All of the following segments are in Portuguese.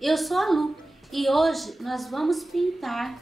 Eu sou a Lu e hoje nós vamos pintar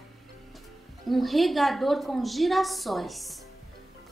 um regador com girassóis.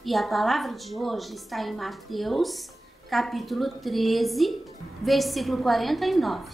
E a palavra de hoje está em Mateus, capítulo 13, versículo 49.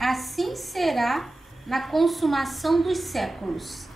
Assim será na consumação dos séculos.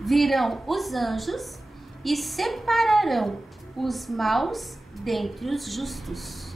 Virão os anjos e separarão os maus dentre os justos.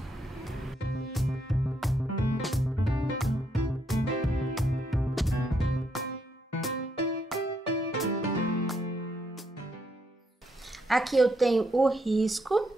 Aqui eu tenho o risco.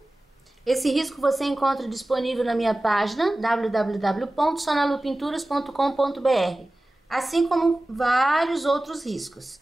Esse risco você encontra disponível na minha página www.sonalupinturas.com.br, assim como vários outros riscos.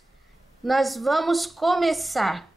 Nós vamos começar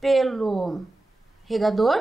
pelo regador.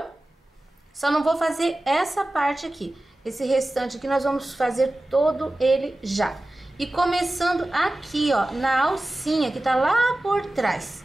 Só não vou fazer essa parte aqui. Esse restante aqui nós vamos fazer todo ele já. E começando aqui, ó, na alcinha que tá lá por trás.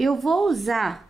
Eu vou usar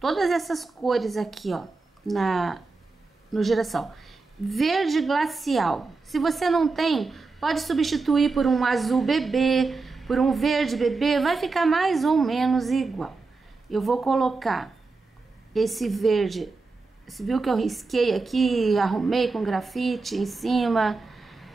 todas essas cores aqui, ó, na, no girassol. Verde glacial. Se você não tem, pode substituir por um azul bebê, por um verde bebê, vai ficar mais ou menos igual. Eu vou colocar esse verde, você viu que eu risquei aqui, arrumei com grafite em cima,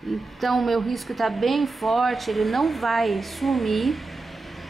então meu risco tá bem forte, ele não vai sumir.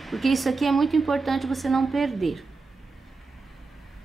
Porque isso aqui é muito importante você não perder.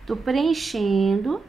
Tô preenchendo.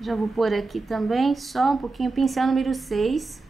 Já vou pôr aqui também, só um pouquinho, pincel número 6.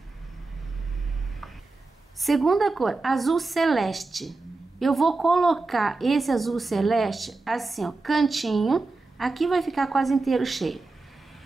Segunda cor, azul celeste. Eu vou colocar esse azul celeste assim, ó, cantinho. Aqui vai ficar quase inteiro cheio.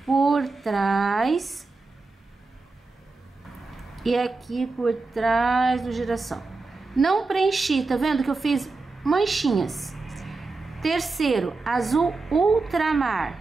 Por trás. E aqui por trás do girassol. Não preenchi, tá vendo que eu fiz manchinhas. Terceiro, azul ultramar.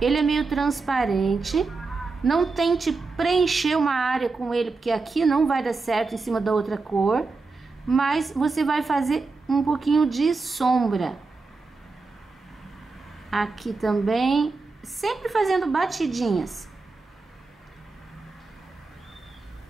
Ele é meio transparente. Não tente preencher uma área com ele, porque aqui não vai dar certo em cima da outra cor. Mas você vai fazer um pouquinho de sombra. Aqui também, sempre fazendo batidinhas.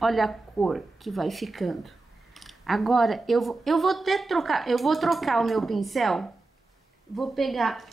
Olha a cor que vai ficando. Agora, eu vou, eu vou ter trocar, eu vou trocar o meu pincel. Vou pegar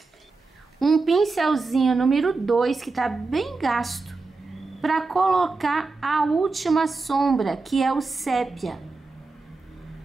um pincelzinho número 2, que tá bem gasto, para colocar a última sombra, que é o sépia,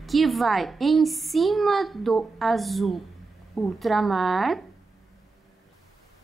que vai em cima do azul ultramar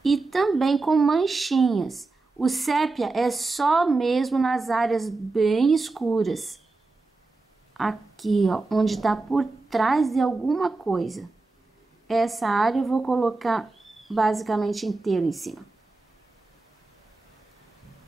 e também com manchinhas. O sépia é só mesmo nas áreas bem escuras aqui, ó, onde tá por trás de alguma coisa. Essa área eu vou colocar basicamente inteiro em cima.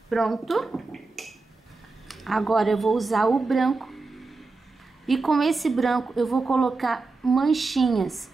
Pronto. Agora eu vou usar o branco. E com esse branco eu vou colocar manchinhas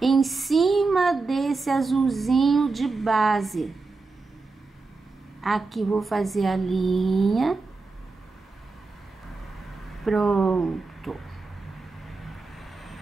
em cima desse azulzinho de base. Aqui vou fazer a linha. Pronto.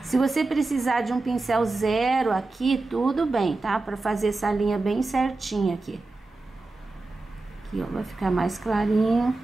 Se você precisar de um pincel zero aqui, tudo bem, tá? Para fazer essa linha bem certinha aqui. Aqui, ó, vai ficar mais clarinho.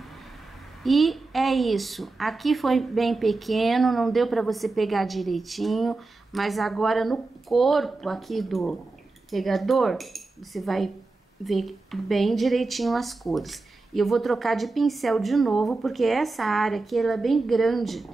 E é isso. Aqui foi bem pequeno, não deu para você pegar direitinho, mas agora no corpo aqui do pegador, você vai ver bem direitinho as cores. E eu vou trocar de pincel de novo, porque essa área aqui, ela é bem grande.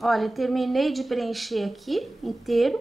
Olha, terminei de preencher aqui inteiro.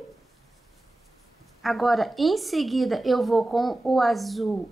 Agora, em seguida, eu vou com o azul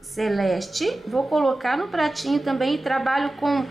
celeste. Vou colocar no pratinho também e trabalho com,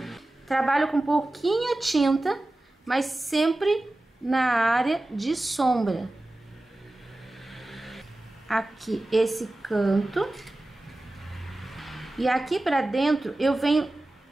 trabalho com pouquinha tinta, mas sempre na área de sombra. Aqui, esse canto. E aqui para dentro eu venho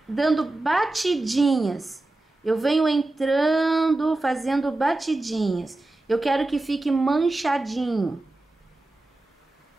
dando batidinhas. Eu venho entrando, fazendo batidinhas. Eu quero que fique manchadinho.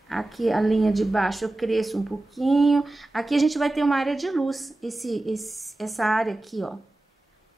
Aqui a linha de baixo eu cresço um pouquinho. Aqui a gente vai ter uma área de luz, esse, esse, essa área aqui, ó.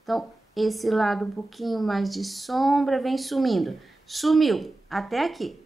Então, esse lado um pouquinho mais de sombra vem sumindo. Sumiu até aqui.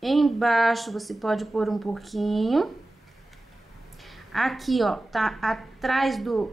Embaixo você pode pôr um pouquinho. Aqui, ó, tá atrás do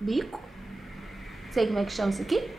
bico. Sei como é que chama isso aqui.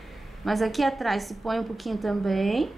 Mas aqui atrás se põe um pouquinho também.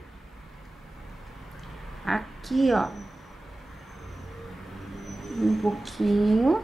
Aqui, ó. Um pouquinho.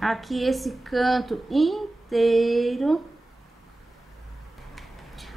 Aqui esse canto inteiro.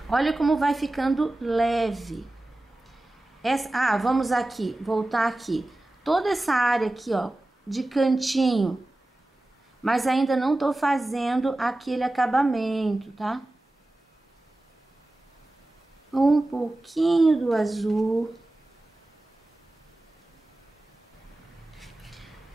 Olha como vai ficando leve. Essa, ah, vamos aqui, voltar aqui. Toda essa área aqui, ó, de cantinho, mas ainda não tô fazendo aquele acabamento, tá? Um pouquinho do azul.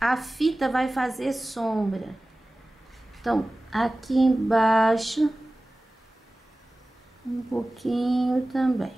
A fita vai fazer sombra. Então, aqui embaixo, um pouquinho também.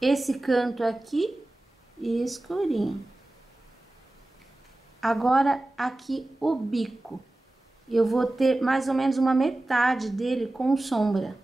Esse canto aqui, escurinho. Agora, aqui o bico. Eu vou ter mais ou menos uma metade dele com sombra.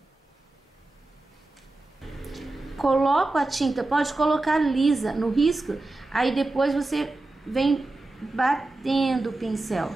Coloco a tinta, pode colocar lisa no risco, aí depois você vem batendo o pincel.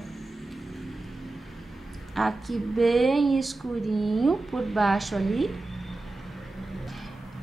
Aqui bem escurinho por baixo ali.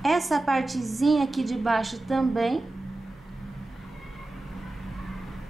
Essa partezinha aqui de baixo também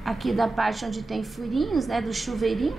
aqui da parte onde tem furinhos, né, do chuveirinho.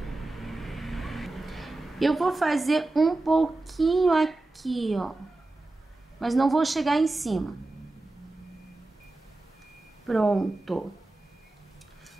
Eu vou fazer um pouquinho aqui, ó, mas não vou chegar em cima. Pronto.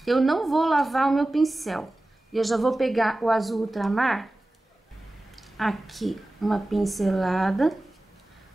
Eu não vou lavar o meu pincel. Eu já vou pegar o azul ultramar. Aqui, uma pincelada.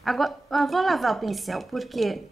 Agora, eu vou lavar o pincel, porque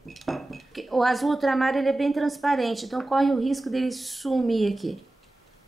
o azul ultramar ele é bem transparente, então corre o risco dele sumir aqui.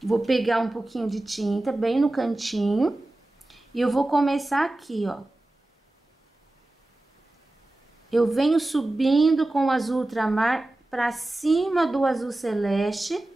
Vou pegar um pouquinho de tinta bem no cantinho e eu vou começar aqui, ó. Eu venho subindo com o azul ultramar para cima do azul celeste,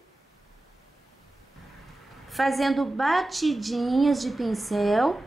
fazendo batidinhas de pincel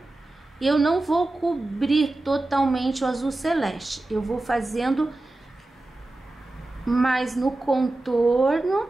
eu não vou cobrir totalmente o azul celeste. Eu vou fazendo mais no contorno.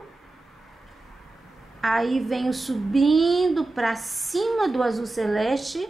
Aí venho subindo para cima do azul celeste,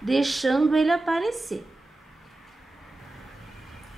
deixando ele aparecer.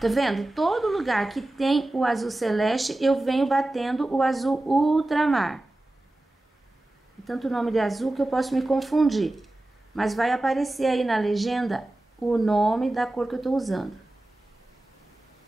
Tá vendo? Todo lugar que tem o azul celeste, eu venho batendo o azul ultramar. Tanto o nome de azul que eu posso me confundir mas vai aparecer aí na legenda o nome da cor que eu tô usando.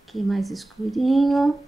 Aqui mais escurinho,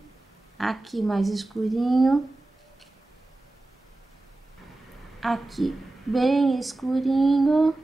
aqui mais escurinho, aqui bem escurinho,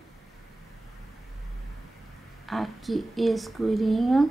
aqui escurinho.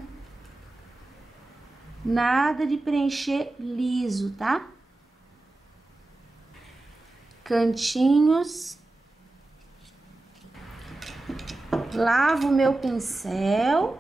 Nada de preencher liso, tá? Cantinhos lavo meu pincel.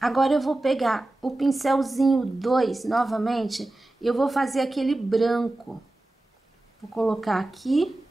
Agora eu vou pegar o pincelzinho 2 novamente, eu vou fazer aquele branco. Vou colocar aqui.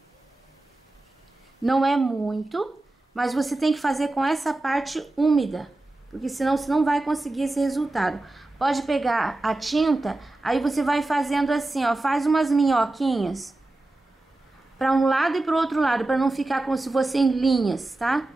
Não é muito, mas você tem que fazer com essa parte úmida, porque senão você não vai conseguir esse resultado. Pode pegar a tinta, aí você vai fazendo assim, ó, faz umas minhoquinhas para um lado e para o outro lado, para não ficar como se fossem linhas, tá?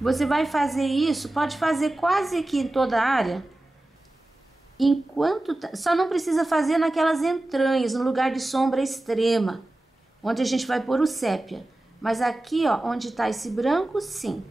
Você vai fazer isso, pode fazer quase aqui em toda a área. Enquanto tá, só não precisa fazer naquelas entranhas, no lugar de sombra extrema, onde a gente vai pôr o sépia. Mas aqui, ó, onde tá esse branco, sim.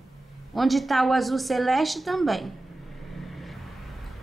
Onde tá o azul celeste também.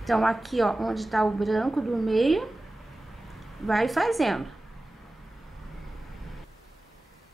Então, aqui, ó, onde tá o branco do meio, vai fazendo.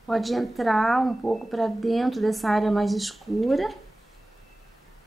Pode entrar um pouco para dentro dessa área mais escura,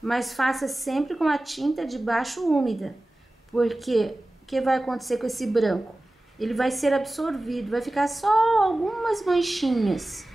mas faça sempre com a tinta de baixo úmida, porque o que vai acontecer com esse branco? Ele vai ser absorvido, vai ficar só algumas manchinhas.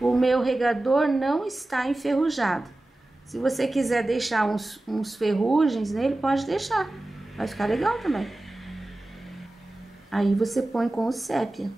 O meu regador não está enferrujado. Se você quiser deixar uns, uns ferrugens nele, pode deixar. Vai ficar legal também. Aí você põe com o sépia.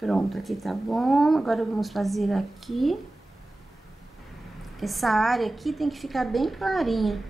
Pronto, aqui tá bom. Agora vamos fazer aqui. Essa área aqui tem que ficar bem clarinha.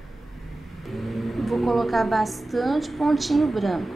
Vou colocar bastante pontinho branco.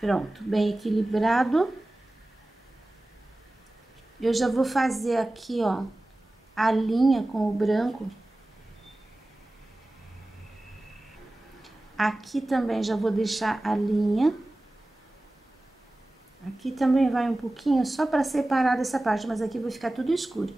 Pronto, bem equilibrado. Eu já vou fazer aqui, ó, a linha com o branco. Aqui também já vou deixar a linha. Aqui também vai um pouquinho, só para separar dessa parte, mas aqui vai ficar tudo escuro.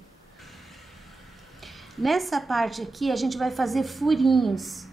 Nessa parte aqui, a gente vai fazer furinhos.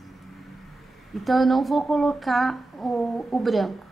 Então, eu não vou colocar o, o branco.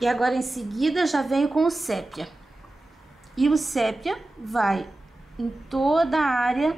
E agora, em seguida, já venho com o sépia. E o sépia vai em toda a área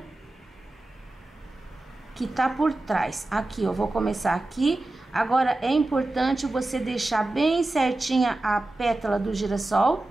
que tá por trás. Aqui, eu vou começar aqui. Agora, é importante você deixar bem certinha a pétala do girassol.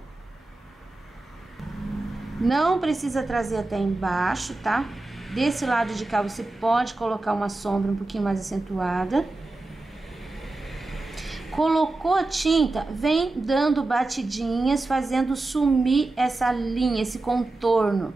Não precisa trazer até embaixo, tá? Desse lado de cá, você pode colocar uma sombra um pouquinho mais acentuada. Colocou a tinta, vem dando batidinhas, fazendo sumir essa linha, esse contorno.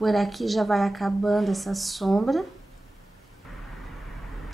Por aqui já vai acabando essa sombra.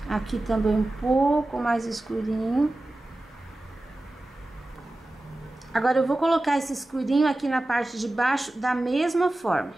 Aqui também um pouco mais escurinho. Agora, eu vou colocar esse escurinho aqui na parte de baixo da mesma forma.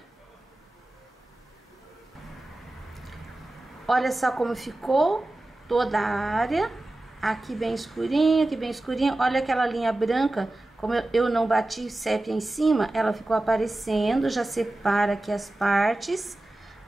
Olha só como ficou toda a área. Aqui bem escurinho, aqui bem escurinho. Olha aquela linha branca, como eu, não bati sépia em cima, ela ficou aparecendo. Já separa aqui as partes.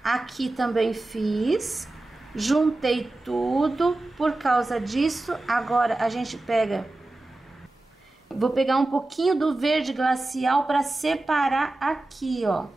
Aqui também fiz. Juntei tudo. Por causa disso, agora a gente pega Vou pegar um pouquinho do verde glacial para separar aqui, ó.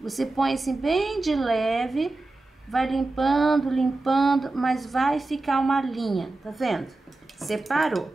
Você põe assim bem de leve, vai limpando, limpando, mas vai ficar uma linha, tá vendo? Separou.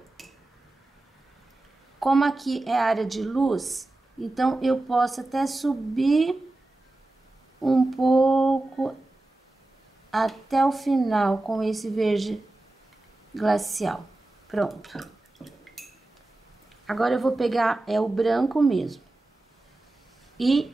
Como aqui é área de luz, então eu posso até subir um pouco até o final com esse verde glacial. Pronto. Agora eu vou pegar é o branco mesmo. E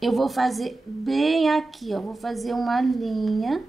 eu vou fazer bem aqui, ó, vou fazer uma linha.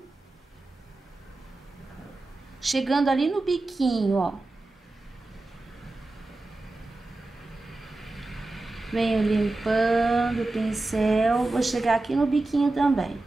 Chegando ali no biquinho, ó. Venho limpando o pincel, vou chegar aqui no biquinho também.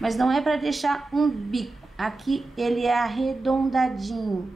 Mas não é para deixar um bico, aqui ele é arredondadinho.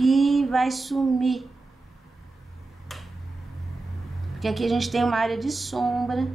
e vai sumir. Porque aqui a gente tem uma área de sombra,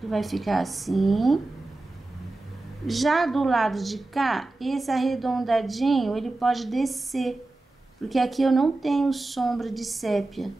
que vai ficar assim. Já do lado de cá, esse arredondadinho, ele pode descer, porque aqui eu não tenho sombra de sépia.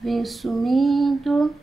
Venho sumindo.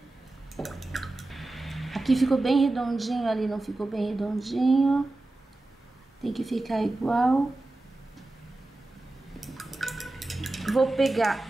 Aqui ficou bem redondinho, ali não ficou bem redondinho tem que ficar igual. Vou pegar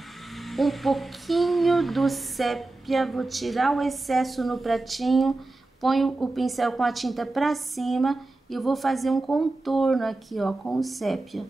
um pouquinho do sépia, vou tirar o excesso no pratinho, ponho o pincel com a tinta pra cima e vou fazer um contorno aqui, ó, com o sépia.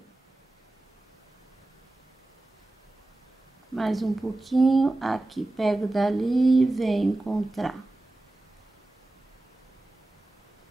Mais um pouquinho, aqui, pego dali e venho encontrar.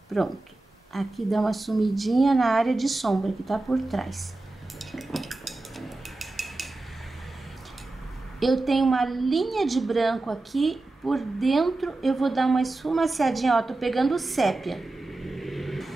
Pronto. Aqui dá uma sumidinha na área de sombra que tá por trás. Eu tenho uma linha de branco aqui, por dentro eu vou dar uma esfumaciadinha, ó, tô pegando sépia.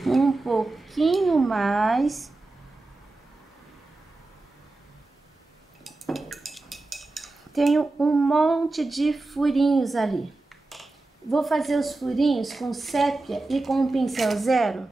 Um pouquinho mais. Tenho um monte de furinhos ali. Vou fazer os furinhos com sépia e com um pincel zero,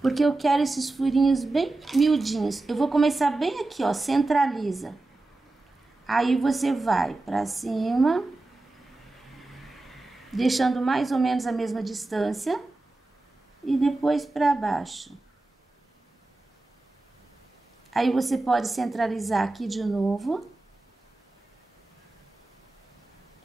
porque eu quero esses furinhos bem miudinhos. Eu vou começar bem aqui, ó, centraliza. Aí você vai pra cima, deixando mais ou menos a mesma distância, e depois pra baixo. Aí você pode centralizar aqui de novo.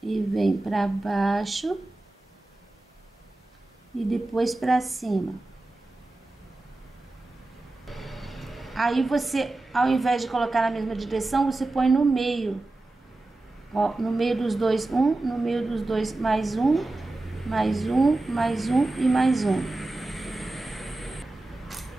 E vem pra baixo e depois para cima. Aí você, ao invés de colocar na mesma direção, você põe no meio. Ó, no meio dos dois, um, no meio dos dois, mais um, mais um, mais um e mais um.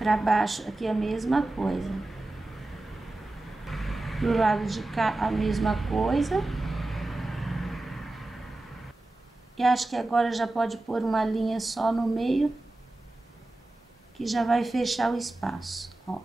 Para baixo, aqui a mesma coisa. Do lado de cá, a mesma coisa. E acho que agora já pode pôr uma linha só no meio, que já vai fechar o espaço, ó.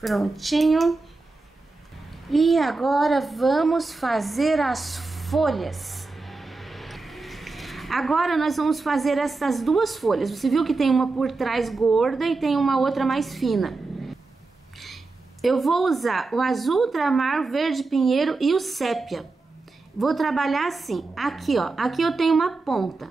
Prontinho. E agora vamos fazer as folhas. Agora nós vamos fazer essas duas folhas. Você viu que tem uma por trás gorda e tem uma outra mais fina. Eu vou usar o azul ultramar, verde pinheiro e o sépia. Vou trabalhar assim, aqui ó, aqui eu tenho uma ponta.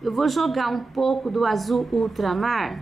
Eu vou jogar um pouco do azul ultramar.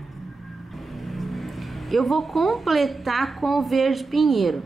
Eu vou completar com o verde pinheiro.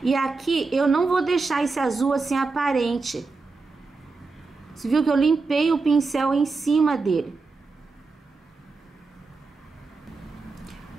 E aqui eu não vou deixar esse azul assim aparente. Você viu que eu limpei o pincel em cima dele.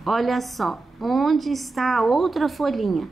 Olha só, onde está a outra folhinha?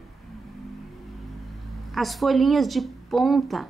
As folhinhas de ponta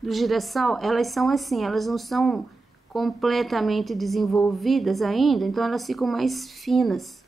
do girassol, elas são assim, elas não são completamente desenvolvidas ainda, então elas ficam mais finas.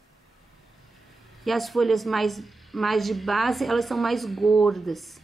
E as folhas mais, mais de base, elas são mais gordas.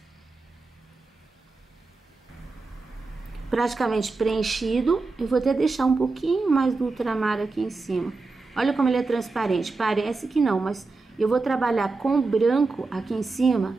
Praticamente preenchido, eu vou até deixar um pouquinho mais do ultramar aqui em cima. Olha como ele é transparente, parece que não, mas eu vou trabalhar com branco aqui em cima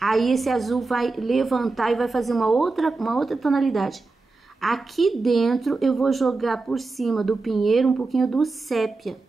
Aí esse azul vai levantar e vai fazer uma outra, uma outra tonalidade. Aqui dentro eu vou jogar por cima do pinheiro um pouquinho do sépia.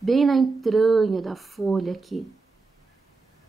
Bem na entranha da folha aqui.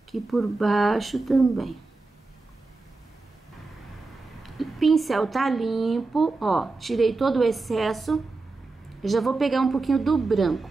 Aqui por baixo também. O pincel tá limpo, ó, tirei todo o excesso. Já vou pegar um pouquinho do branco.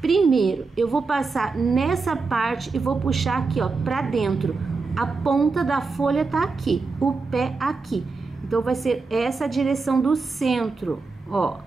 Primeiro, eu vou passar nessa parte e vou puxar aqui, ó, pra dentro. A ponta da folha tá aqui, o pé aqui. Então, vai ser essa direção do centro, ó.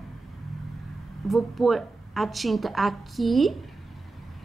Vou pôr a tinta aqui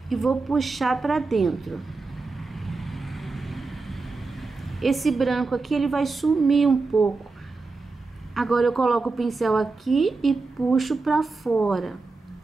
e vou puxar pra dentro. Esse branco aqui, ele vai sumir um pouco. Agora, eu coloco o pincel aqui e puxo pra fora.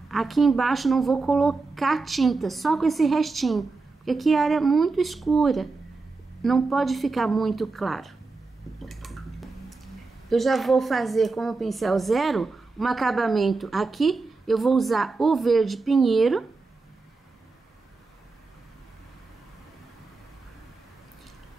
Aqui embaixo não vou colocar tinta, só com esse restinho, porque aqui a área é muito escura, não pode ficar muito claro. Eu já vou fazer com o pincel zero um acabamento aqui, eu vou usar o verde pinheiro.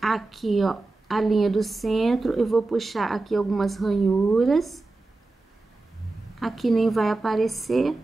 Aqui, ó, a linha do centro, eu vou puxar aqui algumas ranhuras. Aqui nem vai aparecer.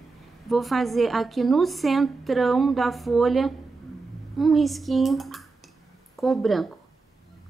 Vou fazer aqui no centrão da folha um risquinho com branco.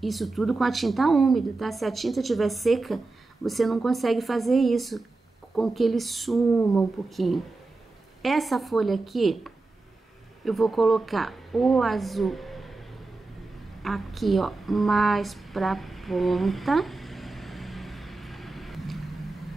Isso tudo com a tinta úmida, tá? Se a tinta estiver seca, você não consegue fazer isso com que ele suma um pouquinho. Essa folha aqui, eu vou colocar o azul aqui, ó, mais pra ponta.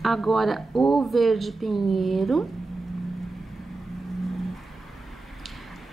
Agora, o verde pinheiro.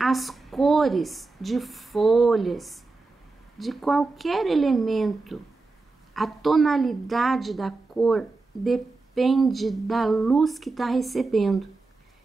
as cores de folhas, de qualquer elemento, a tonalidade da cor depende da luz que está recebendo.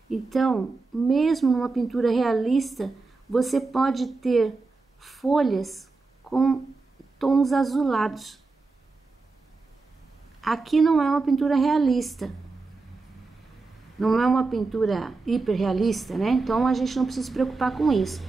Então, mesmo numa pintura realista, você pode ter folhas com tons azulados. Aqui não é uma pintura realista, não é uma pintura hiperrealista, né? Então a gente não precisa se preocupar com isso.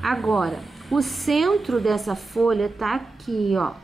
Agora, o centro dessa folha tá aqui, ó.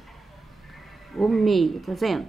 O meio, tá vendo?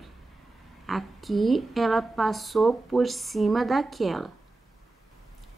Aqui ela passou por cima daquela.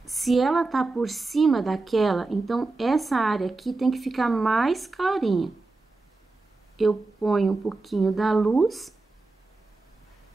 Se ela tá por cima daquela, então essa área aqui tem que ficar mais clarinha. Eu ponho um pouquinho da luz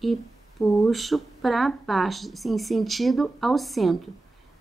e puxo para baixo, assim, sentido ao centro.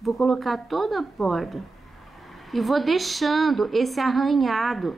Vou colocar toda a borda e vou deixando esse arranhado.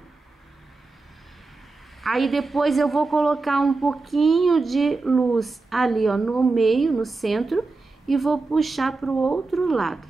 Aí depois eu vou colocar um pouquinho de luz ali, ó, no meio, no centro, e vou puxar para o outro lado.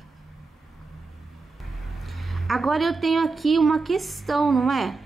Agora eu tenho aqui uma questão, não é?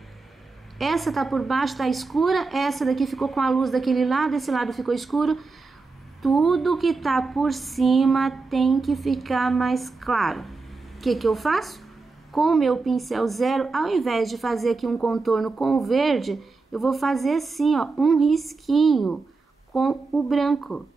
Essa tá por baixo, tá escura, essa daqui ficou com a luz daquele lado, esse lado ficou escuro. Tudo que tá por cima tem que ficar mais claro. O que que eu faço? Com o meu pincel zero, ao invés de fazer aqui um contorno com o verde, eu vou fazer assim, ó, um risquinho com o branco.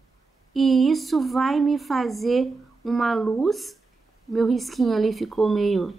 E isso vai me fazer uma luz. Meu risquinho ali ficou meio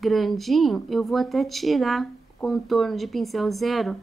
grandinho, eu vou até tirar o contorno de pincel zero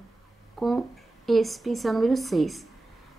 com esse pincel número 6.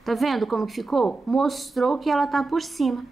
Tá vendo como que ficou? Mostrou que ela tá por cima.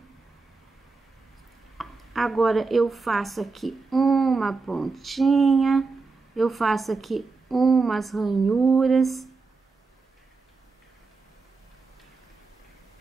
Agora, eu faço aqui uma pontinha, eu faço aqui umas ranhuras.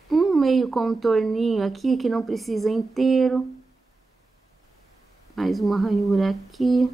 Um meio contorninho aqui, que não precisa inteiro. Mais uma ranhura aqui.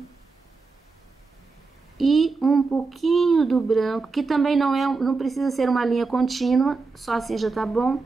E um pouquinho do branco, que também não é, não precisa ser uma linha contínua, só assim já tá bom.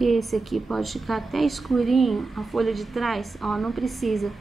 Esse aqui pode ficar até escurinho, a folha de trás, ó, não precisa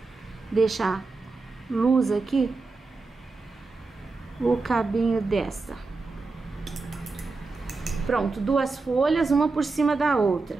deixar luz aqui. O cabinho dessa. Pronto, duas folhas, uma por cima da outra.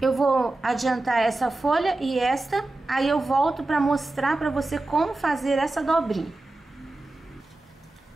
Eu vou adiantar essa folha e esta, aí eu volto para mostrar para você como fazer essa dobrinha.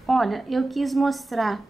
Olha, eu quis mostrar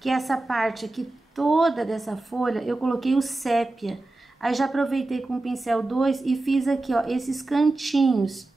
que essa parte aqui toda dessa folha eu coloquei o sépia. Aí já aproveitei com o pincel 2 e fiz aqui, ó, esses cantinhos,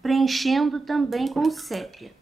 preenchendo também com sépia.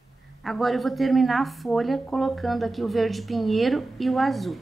Agora eu vou terminar a folha colocando aqui o verde pinheiro e o azul.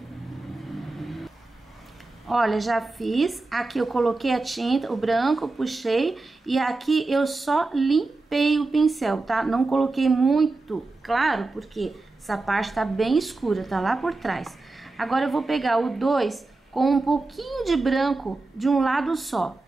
Olha, já fiz, aqui eu coloquei a tinta, o branco, puxei, e aqui eu só limpei o pincel, tá? Não coloquei muito claro, porque essa parte tá bem escura, tá lá por trás. Agora eu vou pegar o 2 com um pouquinho de branco de um lado só.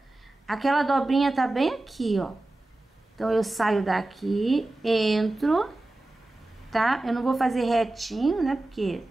Aquela dobrinha tá bem aqui, ó. Então, eu saio daqui, entro, tá? Eu não vou fazer retinho, né? Porque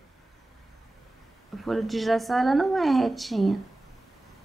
a folha de girassol, ela não é retinha.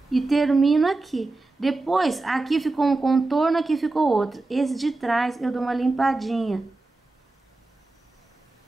E termino aqui. Depois, aqui ficou um contorno, aqui ficou outro. Esse de trás, eu dou uma limpadinha.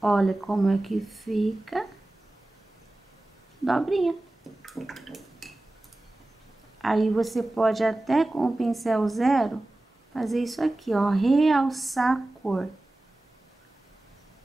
Olha como é que fica dobrinha. Aí, você pode até com o pincel zero fazer isso aqui, ó, realçar a cor.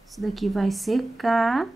Isso daqui vai secar.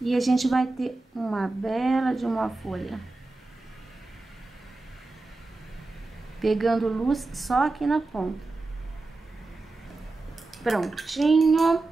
E a gente vai ter uma bela de uma folha. Pegando luz só aqui na ponta. Prontinho.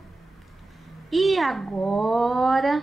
E agora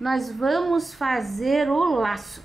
nós vamos fazer o laço.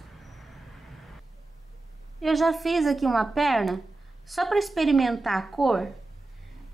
Eu já fiz aqui uma perna, só para experimentar a cor,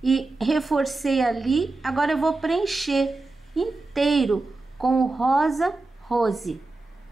e reforcei ali. Agora eu vou preencher inteiro com o rosa rose,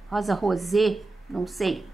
rosa rosé, não sei.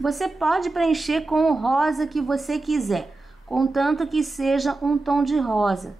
Você pode preencher com o rosa que você quiser, contanto que seja um tom de rosa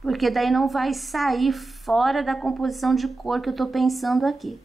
porque daí não vai sair fora da composição de cor que eu tô pensando aqui.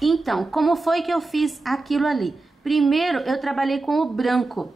Então, como foi que eu fiz aquilo ali? Primeiro, eu trabalhei com o branco.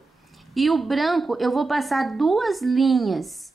E o branco, eu vou passar duas linhas.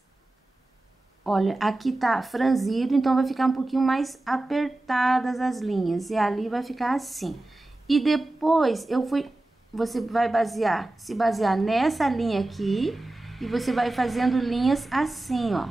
Olha, aqui tá franzido, então vai ficar um pouquinho mais apertadas as linhas. E ali vai ficar assim. E depois, eu fui... Você vai basear, se basear nessa linha aqui e você vai fazendo linhas assim, ó.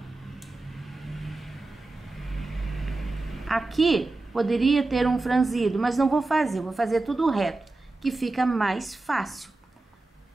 Aqui poderia ter um franzido, mas não vou fazer, vou fazer tudo reto, que fica mais fácil.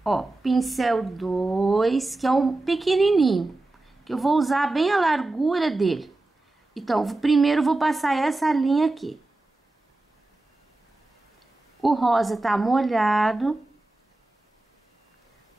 Ó, pincel 2, que é um pequenininho, que eu vou usar bem a largura dele. Então, primeiro vou passar essa linha aqui. O rosa tá molhado,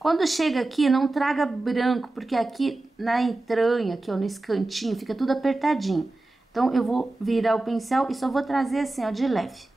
quando chega aqui, não traga branco, porque aqui na entranha, aqui ó, nesse cantinho, fica tudo apertadinho. Então, eu vou virar o pincel e só vou trazer assim, ó, de leve.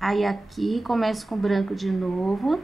Aí, aqui, começo com branco de novo.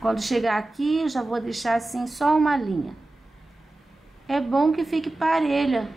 Quando chegar aqui, eu já vou deixar assim, só uma linha. É bom que fique parelha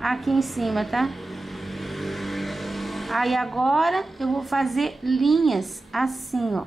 aqui em cima, tá? Aí agora eu vou fazer linhas assim, ó.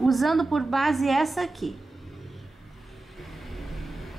Usando por base essa aqui.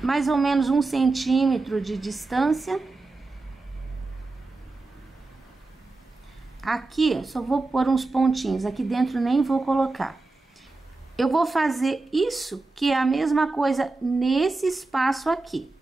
Mais ou menos um centímetro de distância. Aqui, só vou pôr uns pontinhos, aqui dentro nem vou colocar. Eu vou fazer isso, que é a mesma coisa nesse espaço aqui.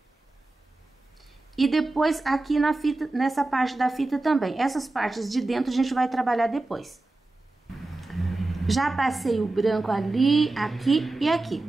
E depois aqui na fita, nessa parte da fita também. Essas partes de dentro a gente vai trabalhar depois. Já passei o branco ali, aqui e aqui.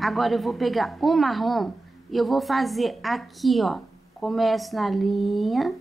Agora eu vou pegar o marrom e eu vou fazer aqui, ó. Começo na linha.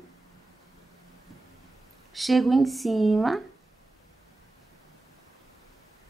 Chego em cima.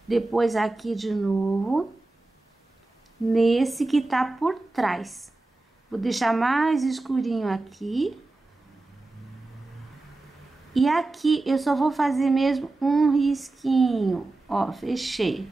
Depois aqui de novo. Nesse que tá por trás. Vou deixar mais escurinho aqui. E aqui eu só vou fazer mesmo um risquinho, ó, fechei.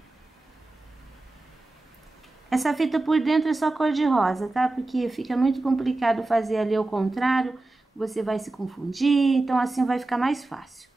Essa fita por dentro é só cor de rosa, tá? Porque fica muito complicado fazer ali ao contrário, você vai se confundir, então assim vai ficar mais fácil.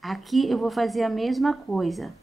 Aqui eu vou fazer a mesma coisa.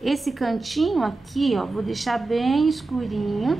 Esse cantinho aqui, ó, vou deixar bem escurinho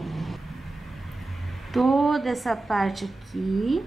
toda essa parte aqui.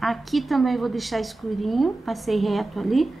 Aqui também vou deixar escurinho, passei reto ali.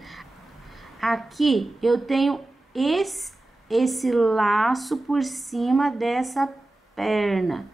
Aqui eu tenho esse, esse laço por cima dessa perna.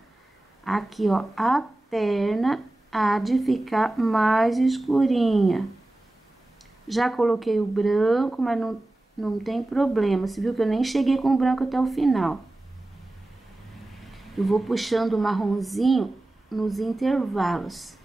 Aqui, ó, a perna há de ficar mais escurinha. Já coloquei o branco, mas não, não tem problema. Você viu que eu nem cheguei com o branco até o final. Eu vou puxando o marronzinho nos intervalos.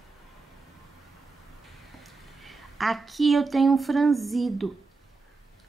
Aqui eu tenho um franzido.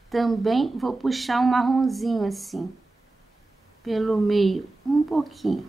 Também vou puxar um marronzinho assim, pelo meio, um pouquinho.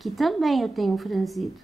Aqui também eu tenho um franzido.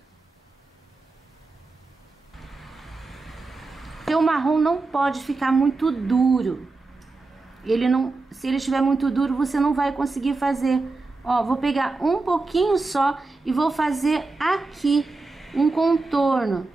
O marrom não pode ficar muito duro. Ele não, se ele estiver muito duro, você não vai conseguir fazer Ó, vou pegar um pouquinho só e vou fazer aqui um contorno.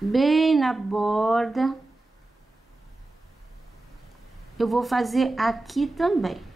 Bem na borda. Eu vou fazer aqui também.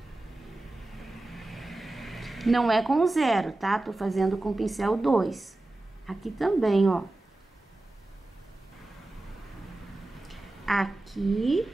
Não é com zero, tá? Tô fazendo com pincel 2. Aqui também, ó. Aqui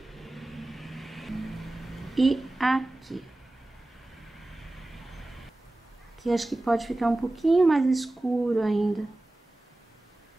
e aqui. Aqui acho que pode ficar um pouquinho mais escuro ainda.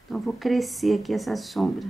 Então, vou crescer aqui essa sombra.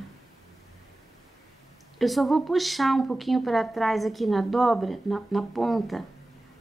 Eu só vou puxar um pouquinho para trás aqui na dobra, na, na ponta,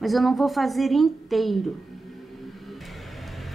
mas eu não vou fazer inteiro.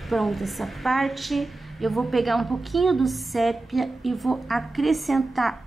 Pronto, essa parte, eu vou pegar um pouquinho do sépia e vou acrescentar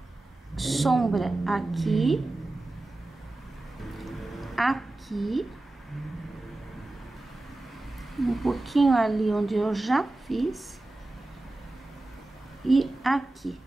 sombra aqui, aqui um pouquinho ali onde eu já fiz e aqui.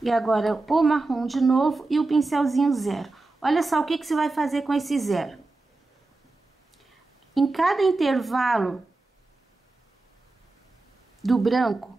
E agora o marrom de novo e o pincelzinho zero. Olha só o que, que você vai fazer com esse zero. Em cada intervalo do branco,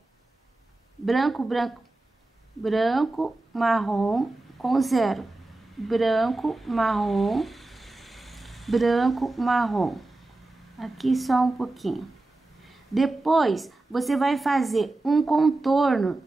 branco, branco, branco, marrom com zero, branco, marrom, branco, marrom. Aqui só um pouquinho. Depois, você vai fazer um contorno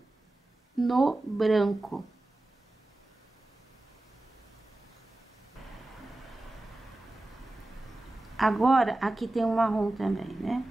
no branco. Agora, aqui tem um marrom também, né?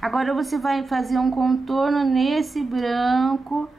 Agora, você vai fazer um contorno nesse branco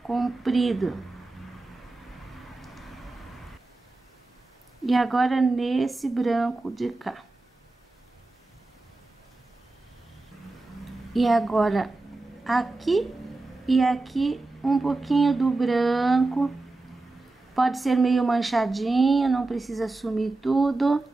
comprido. E agora nesse branco de cá. E agora aqui e aqui um pouquinho do branco. Pode ser meio manchadinho, não precisa sumir tudo.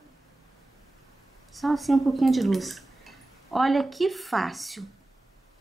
Só assim um pouquinho de luz. Olha que fácil.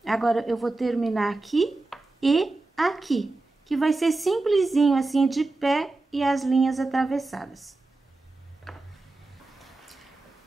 Agora eu vou terminar aqui e aqui, que vai ser simplesinho assim de pé e as linhas atravessadas.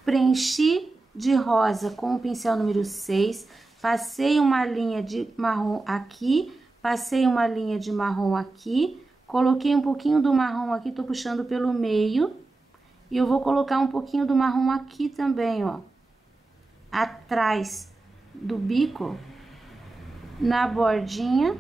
Preenchi de rosa com o pincel número 6, passei uma linha de marrom aqui, passei uma linha de marrom aqui, coloquei um pouquinho do marrom aqui, tô puxando pelo meio, e eu vou colocar um pouquinho do marrom aqui também, ó, atrás do bico, na bordinha,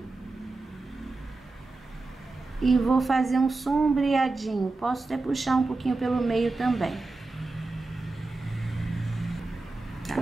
e vou fazer um sombreadinho, posso até puxar um pouquinho pelo meio também.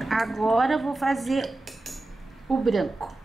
Agora, vou fazer o branco.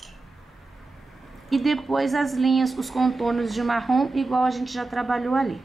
E depois as linhas, os contornos de marrom, igual a gente já trabalhou ali.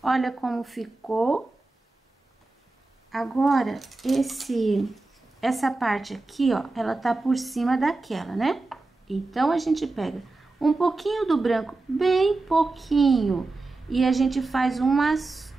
Olha como ficou. Agora, esse, essa parte aqui, ó, ela tá por cima daquela, né? Então, a gente pega um pouquinho do branco, bem pouquinho, e a gente faz umas,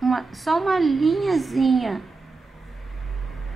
uma, só uma linhazinha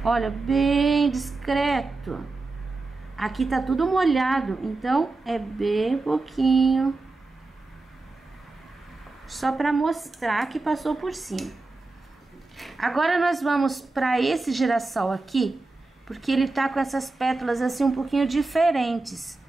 Olha, bem discreto. Aqui tá tudo molhado, então é bem pouquinho. Só para mostrar que passou por cima. Agora nós vamos para esse girassol aqui, porque ele tá com essas pétalas assim um pouquinho diferentes.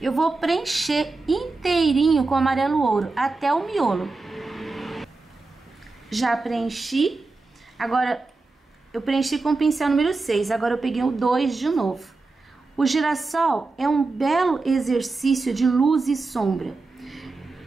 Eu vou preencher inteirinho com amarelo ouro até o miolo. Já preenchi. Agora eu preenchi com o pincel número 6, agora eu peguei o 2 de novo. O girassol é um belo exercício de luz e sombra.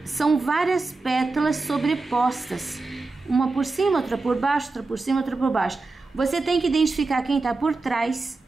São várias pétalas sobrepostas, uma por cima, outra por baixo, outra por cima, outra por baixo. Você tem que identificar quem está por trás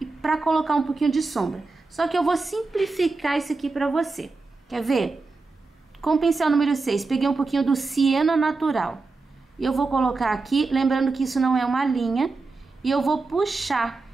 e para colocar um pouquinho de sombra. Só que eu vou simplificar isso aqui para você. Quer ver? Com o pincel número 6, peguei um pouquinho do siena natural. E eu vou colocar aqui, lembrando que isso não é uma linha, e eu vou puxar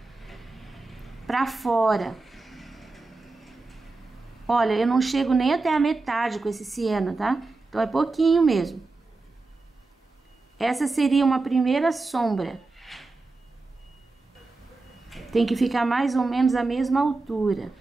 para fora. Olha, eu não chego nem até a metade com esse siena, tá? Então, é pouquinho mesmo. Essa seria uma primeira sombra. Tem que ficar mais ou menos a mesma altura.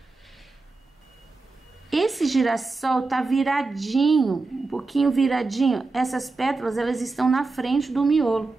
Esse girassol tá viradinho, um pouquinho viradinho. Essas pétalas, elas estão na frente do miolo.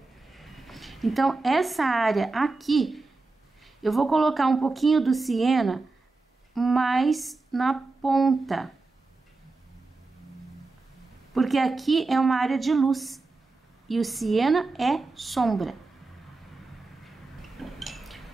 Então, essa área aqui, eu vou colocar um pouquinho do siena mais na ponta. Porque aqui é uma área de luz e o siena é sombra.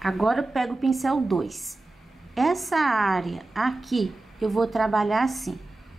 Agora eu pego o pincel 2. Essa área aqui eu vou trabalhar assim.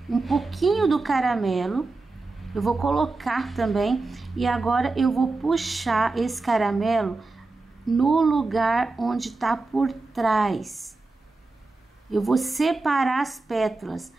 Um pouquinho do caramelo, eu vou colocar também, e agora eu vou puxar esse caramelo no lugar onde tá por trás. Eu vou separar as pétalas.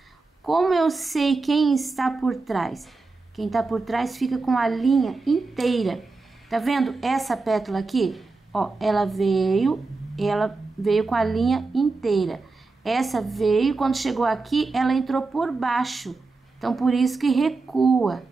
Como eu sei quem está por trás? Quem tá por trás fica com a linha inteira. Tá vendo essa pétala aqui? Ó, ela veio, ela veio com a linha inteira. Essa veio, quando chegou aqui, ela entrou por baixo. Então, por isso que recua.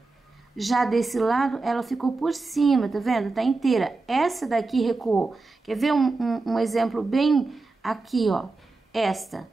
Já desse lado, ela ficou por cima, tá vendo? Tá inteira. Essa daqui recuou. Quer ver um, um, um exemplo bem aqui, ó? Esta.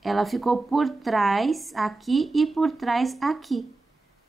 Ela ficou por trás aqui e por trás aqui.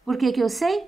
Por que que eu sei?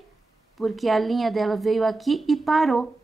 Porque a linha dela veio aqui e parou.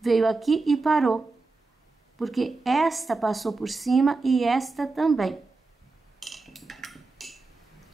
Veio aqui e parou porque esta passou por cima e esta também.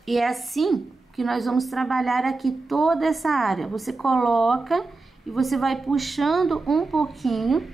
E é assim que nós vamos trabalhar aqui toda essa área. Você coloca e você vai puxando um pouquinho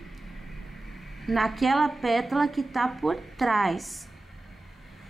naquela pétala que tá por trás.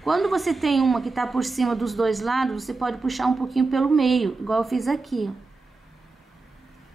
Quando você tem uma que tá por cima dos dois lados, você pode puxar um pouquinho pelo meio, igual eu fiz aqui.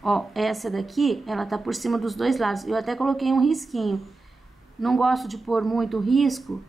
Ó, essa daqui, ela tá por cima dos dois lados. Eu até coloquei um risquinho. Não gosto de pôr muito risco,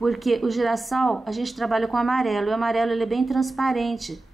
porque o girassol a gente trabalha com amarelo, e o amarelo ele é bem transparente.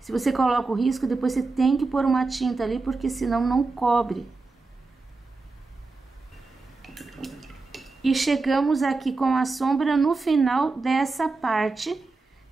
Se você coloca o risco, depois você tem que pôr uma tinta ali, porque senão não cobre. E chegamos aqui com a sombra no final dessa parte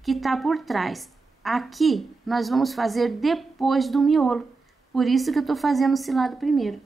que tá por trás. Aqui, nós vamos fazer depois do miolo. Por isso que eu tô fazendo esse lado primeiro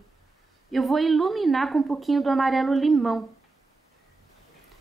eu vou iluminar com um pouquinho do amarelo limão.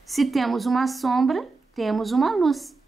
Se temos uma sombra, temos uma luz.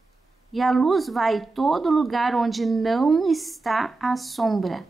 E a luz vai todo lugar onde não está a sombra.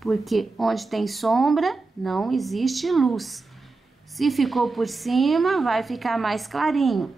Porque onde tem sombra, não existe luz. Se ficou por cima, vai ficar mais clarinho.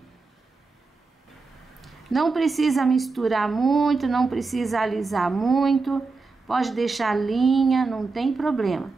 Não precisa misturar muito, não precisa alisar muito. Pode deixar linha, não tem problema.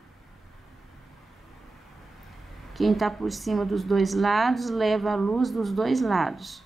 Quem tá por cima dos dois lados, leva a luz dos dois lados.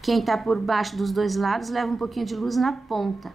Quem tá por baixo dos dois lados, leva um pouquinho de luz na ponta.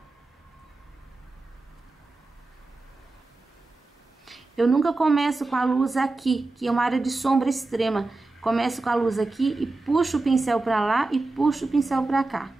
Eu nunca começo com a luz aqui, que é uma área de sombra extrema. Começo com a luz aqui e puxo o pincel para lá e puxo o pincel para cá.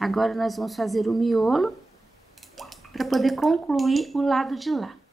Agora, nós vamos fazer o miolo para poder concluir o lado de lá.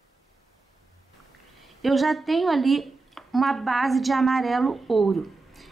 Eu já tenho ali uma base de amarelo ouro.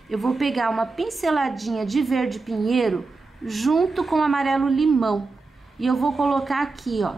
Eu vou pegar uma pinceladinha de verde pinheiro junto com amarelo limão. E eu vou colocar aqui, ó.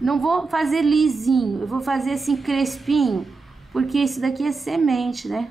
Não vou fazer lisinho, eu vou fazer assim crespinho, porque esse daqui é semente, né?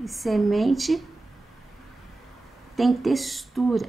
E semente tem textura.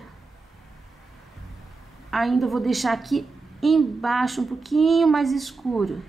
Ainda vou deixar aqui embaixo um pouquinho mais escuro.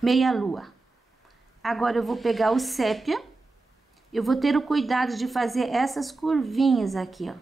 Meia lua. Agora eu vou pegar o sépia. Eu vou ter o cuidado de fazer essas curvinhas aqui, ó.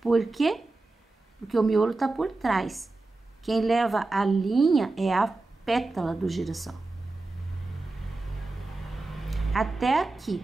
Por quê? Porque o miolo tá por trás. Quem leva a linha é a pétala do girassol. Até aqui.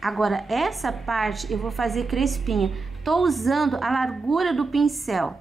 Agora, essa parte eu vou fazer crespinha. Tô usando a largura do pincel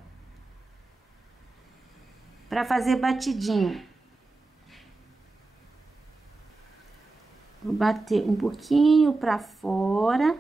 para fazer batidinho. Vou bater um pouquinho para fora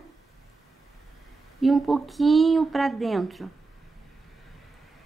e um pouquinho para dentro.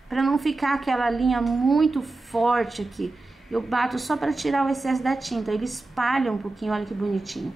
Para não ficar aquela linha muito forte aqui. Eu bato só para tirar o excesso da tinta. Ele espalha um pouquinho, olha que bonitinho.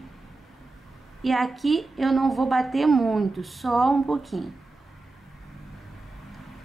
E aqui eu não vou bater muito, só um pouquinho.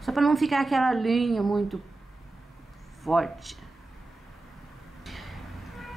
Só para não ficar aquela linha muito forte.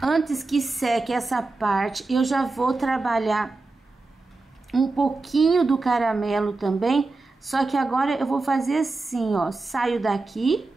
Antes que seque essa parte, eu já vou trabalhar um pouquinho do caramelo também, só que agora eu vou fazer assim, ó, saio daqui,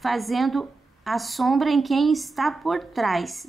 fazendo a sombra em quem está por trás.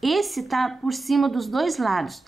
Esse tá por cima dos dois lados,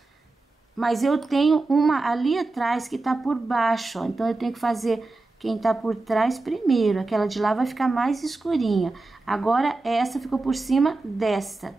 mas eu tenho uma ali atrás que tá por baixo, ó, então eu tenho que fazer quem tá por trás primeiro, aquela de lá vai ficar mais escurinha. Agora, essa ficou por cima desta.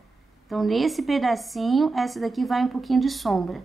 Então, nesse pedacinho, essa daqui vai um pouquinho de sombra.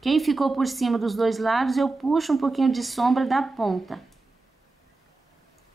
Quem ficou por cima dos dois lados, eu puxo um pouquinho de sombra da ponta.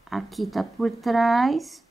Aqui tá por trás.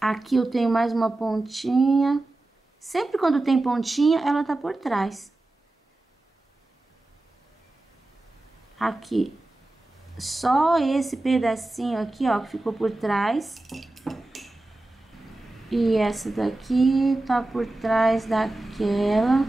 Aqui eu tenho mais uma pontinha. Sempre quando tem pontinha, ela tá por trás. Aqui, só esse pedacinho aqui, ó, que ficou por trás. E essa daqui tá por trás daquela.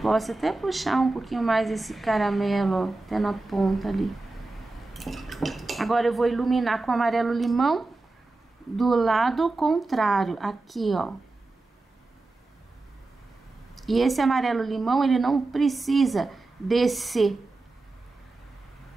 Posso até puxar um pouquinho mais esse caramelo, ó, até na ponta ali. Agora eu vou iluminar com amarelo limão do lado contrário, aqui, ó. E esse amarelo limão, ele não precisa descer.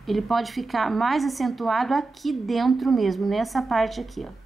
Ele pode ficar mais acentuado aqui dentro mesmo, nessa parte aqui, ó.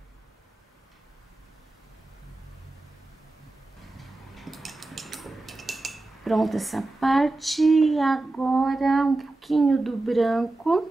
Pronta essa parte, agora um pouquinho do branco.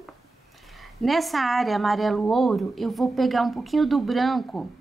Nessa área amarelo ouro, eu vou pegar um pouquinho do branco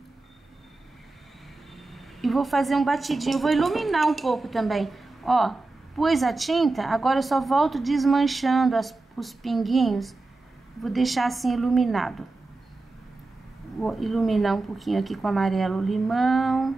e vou fazer um batidinho, vou iluminar um pouco também. Ó, pus a tinta, agora eu só volto desmanchando as, os pinguinhos, vou deixar assim iluminado. Vou iluminar um pouquinho aqui com amarelo limão.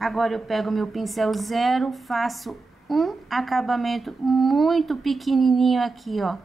Agora eu pego meu pincel zero, faço um acabamento muito pequenininho aqui, ó.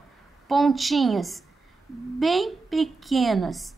Pontinhas bem pequenas.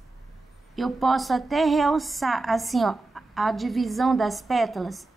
Eu posso até realçar assim, ó, a divisão das pétalas.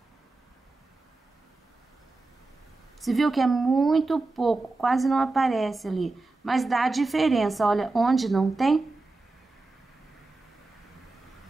Você viu que é muito pouco, quase não aparece ali. Mas dá diferença, olha, onde não tem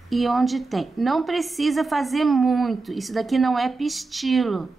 e onde tem. Não precisa fazer muito, isso daqui não é pistilo.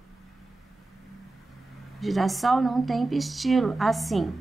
Girassol não tem pistilo, assim.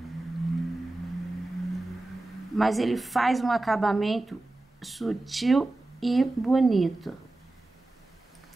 Mas ele faz um acabamento sutil e bonito.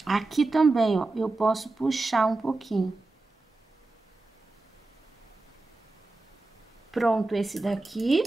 Aqui também, ó, eu posso puxar um pouquinho. Pronto, esse daqui.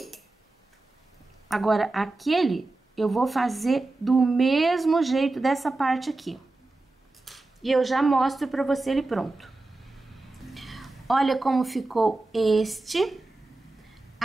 Agora, aquele eu vou fazer do mesmo jeito dessa parte aqui. E eu já mostro para você ele pronto. Olha como ficou este.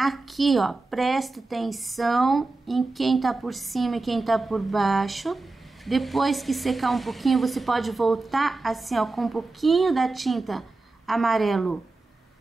Aqui, ó, presta atenção em quem tá por cima e quem tá por baixo. Depois que secar um pouquinho, você pode voltar assim, ó, com um pouquinho da tinta amarelo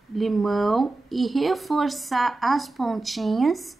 limão e reforçar as pontinhas.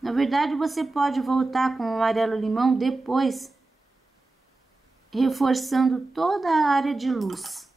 Na verdade, você pode voltar com o amarelo limão depois, reforçando toda a área de luz.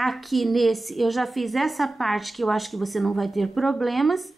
Aqui nesse, eu já fiz essa parte que eu acho que você não vai ter problemas.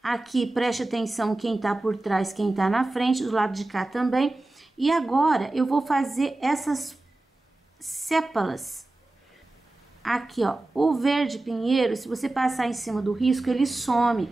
Aqui, preste atenção quem tá por trás, quem tá na frente, do lado de cá também. E agora, eu vou fazer essas sépalas Aqui, ó, o verde pinheiro, se você passar em cima do risco, ele some.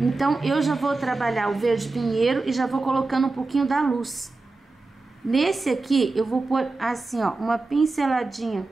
Então, eu já vou trabalhar o verde pinheiro e já vou colocando um pouquinho da luz. Nesse aqui, eu vou pôr assim, ó, uma pinceladinha.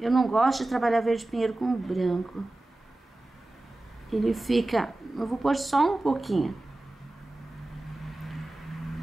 Eu não gosto de trabalhar verde pinheiro com branco. Ele fica... Eu vou pôr só um pouquinho.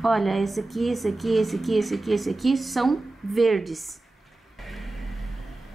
Olha, esse aqui, esse aqui, esse aqui, esse aqui, esse aqui são verdes.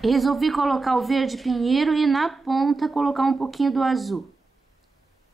Resolvi colocar o verde pinheiro e na ponta colocar um pouquinho do azul.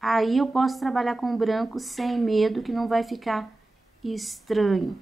Aí eu posso trabalhar com branco sem medo, que não vai ficar estranho.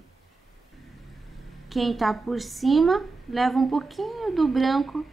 Quem tá por cima, leva um pouquinho do branco.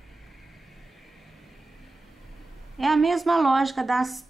É a mesma lógica das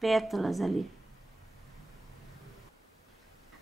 pétalas ali.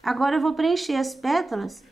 Agora eu vou preencher as pétalas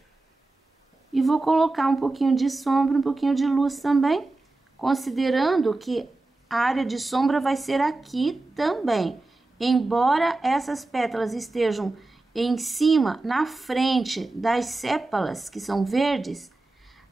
e vou colocar um pouquinho de sombra, um pouquinho de luz também, considerando que a área de sombra vai ser aqui também. Embora essas pétalas estejam em cima, na frente das sépalas, que são verdes,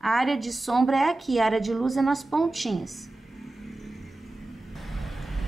a área de sombra é aqui, a área de luz é nas pontinhas.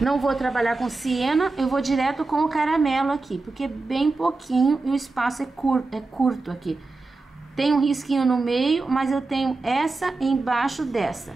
Não vou trabalhar com siena, eu vou direto com o caramelo aqui, porque é bem pouquinho e o espaço é curto, é curto aqui. Tem um risquinho no meio, mas eu tenho essa embaixo dessa.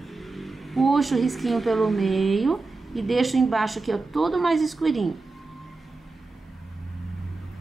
Puxo o risquinho pelo meio e deixo embaixo aqui, ó, tudo mais escurinho.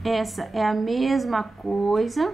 Essa é a mesma coisa.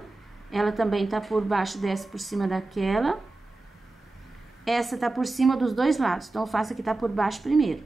Ela também tá por baixo dessa, por cima daquela. Essa tá por cima dos dois lados. Então, eu faço aqui tá por baixo primeiro.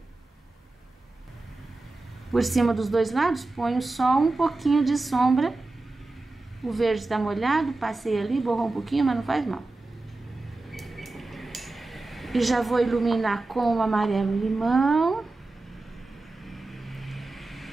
Por cima dos dois lados, ponho só um pouquinho de sombra o verde está molhado, passei ali, borrou um pouquinho, mas não faz mal. E já vou iluminar com o amarelo limão.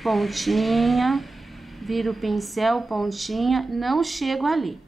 Pontinha. Viro o pincel, pontinha. Não chego ali.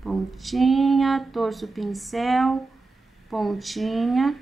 Pontinha, torço o pincel, pontinha.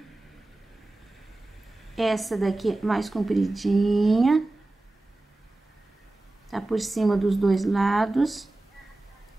Essa daqui mais compridinha tá por cima dos dois lados.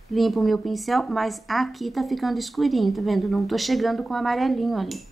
Limpo o meu pincel, mas aqui tá ficando escurinho, tá vendo? Não tô chegando com amarelinho ali.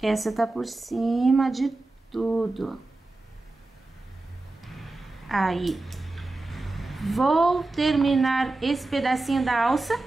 Essa tá por cima de tudo. Aí. Vou terminar esse pedacinho da alça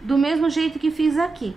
do mesmo jeito que fiz aqui.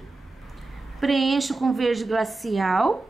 Preencho com verde glacial,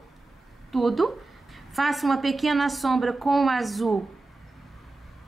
tudo. Faço uma pequena sombra com azul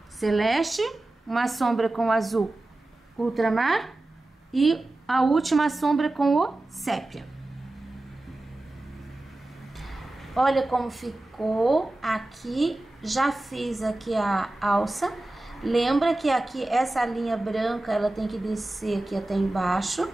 celeste, uma sombra com azul ultramar e a última sombra com o sépia. Olha como ficou aqui, já fiz aqui a alça. Lembra que aqui essa linha branca, ela tem que descer aqui até embaixo.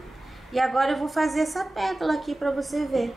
E agora eu vou fazer essa pétala aqui para você ver.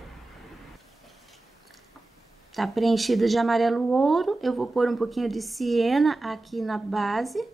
Tá preenchido de amarelo ouro, eu vou pôr um pouquinho de siena aqui na base.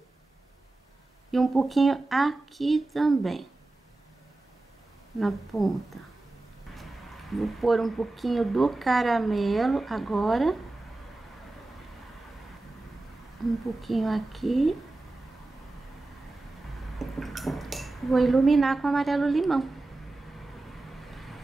E um pouquinho aqui também. na ponta. Vou pôr um pouquinho do caramelo agora. Um pouquinho aqui. Vou iluminar com amarelo limão.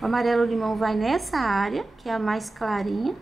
O amarelo limão vai nessa área, que é a mais clarinha.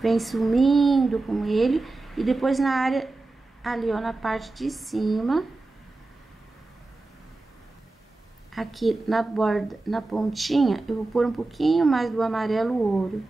Vem sumindo com ele. E depois na área, ali ó, na parte de cima. Aqui na borda, na pontinha, eu vou pôr um pouquinho mais do amarelo ouro.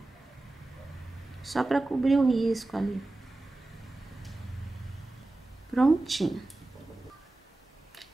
Só para cobrir o risco ali. Prontinho.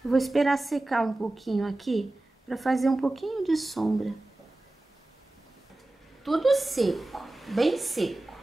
Eu vou esperar secar um pouquinho aqui para fazer um pouquinho de sombra. Tudo seco, bem seco.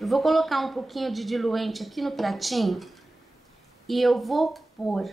Eu vou colocar um pouquinho de diluente aqui no pratinho e eu vou pôr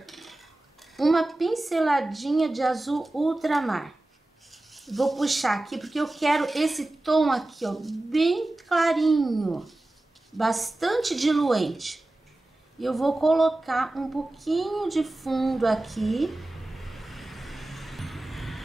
uma pinceladinha de azul ultramar. Vou puxar aqui porque eu quero esse tom aqui, ó, bem clarinho, bastante diluente. E eu vou colocar um pouquinho de fundo aqui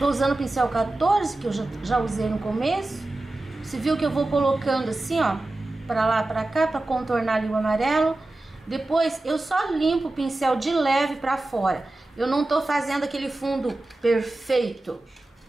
Tô usando o pincel 14, que eu já, já usei no começo. Você viu que eu vou colocando assim, ó, pra lá, pra cá, pra contornar ali o amarelo. Depois, eu só limpo o pincel de leve pra fora. Eu não tô fazendo aquele fundo perfeito,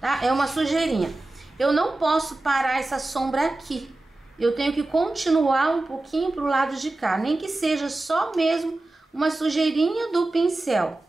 tá? É uma sujeirinha. Eu não posso parar essa sombra aqui. Eu tenho que continuar um pouquinho pro lado de cá, nem que seja só mesmo uma sujeirinha do pincel.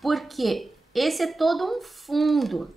Porque esse é todo um fundo.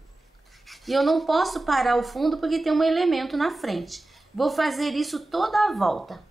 E eu não posso parar o fundo porque tem um elemento na frente. Vou fazer isso toda a volta.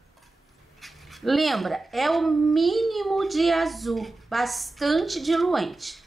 Lembra, é o mínimo de azul, bastante diluente.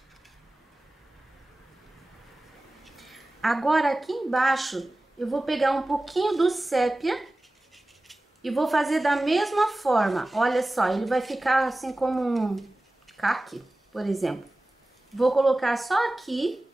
Agora aqui embaixo, eu vou pegar um pouquinho do sépia e vou fazer da mesma forma. Olha só, ele vai ficar assim como um caque, por exemplo. Vou colocar só aqui.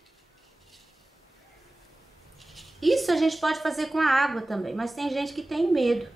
Isso a gente pode fazer com a água também, mas tem gente que tem medo.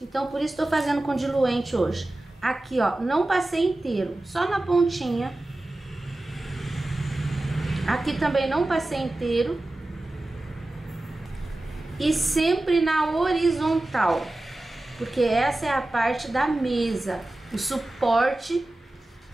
Então, por isso estou fazendo com diluente hoje. Aqui, ó, não passei inteiro, só na pontinha. Aqui também não passei inteiro. E sempre na horizontal, porque essa é a parte da mesa, o suporte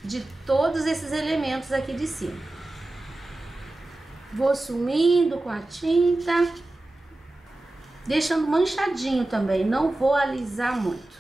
de todos esses elementos aqui de cima. Vou sumindo com a tinta, deixando manchadinho também, não vou alisar muito.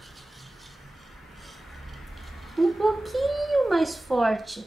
Um pouquinho mais forte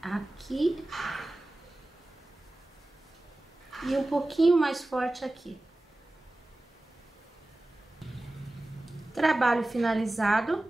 aqui e um pouquinho mais forte aqui. Trabalho finalizado.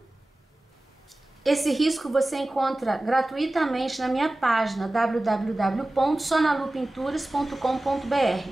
Esse risco você encontra gratuitamente na minha página www.sonalupinturas.com.br.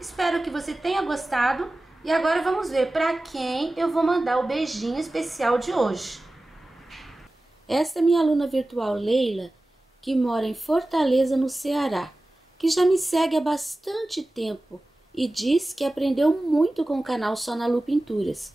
Espero que você tenha gostado e agora vamos ver para quem eu vou mandar o beijinho especial de hoje. Esta é minha aluna virtual Leila, que mora em Fortaleza, no Ceará, que já me segue há bastante tempo e diz que aprendeu muito com o canal Sonalu Pinturas.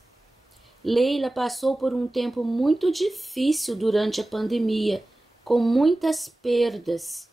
Leila passou por um tempo muito difícil durante a pandemia, com muitas perdas.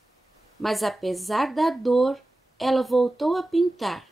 Mas apesar da dor, ela voltou a pintar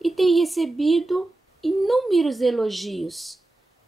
e tem recebido inúmeros elogios.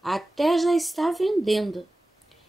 Até já está vendendo.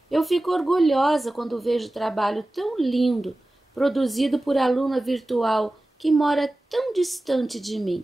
Eu fico orgulhosa quando vejo trabalho tão lindo produzido por aluna virtual que mora tão distante de mim.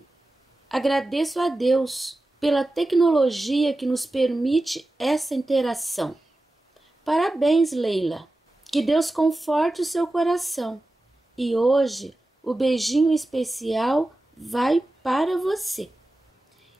Agradeço a Deus pela tecnologia que nos permite essa interação. Parabéns, Leila. Que Deus conforte o seu coração. E hoje o beijinho especial vai para você.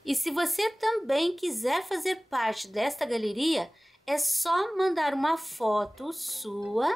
E se você também quiser fazer parte desta galeria, é só mandar uma foto sua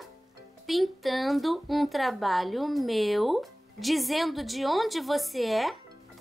pintando um trabalho meu, dizendo de onde você é,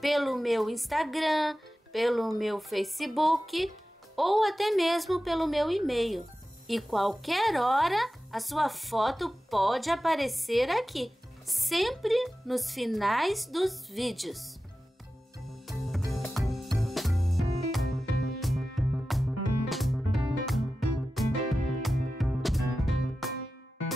pelo meu Instagram, pelo meu Facebook ou até mesmo pelo meu e-mail. E qualquer hora a sua foto pode aparecer aqui, sempre nos finais dos vídeos.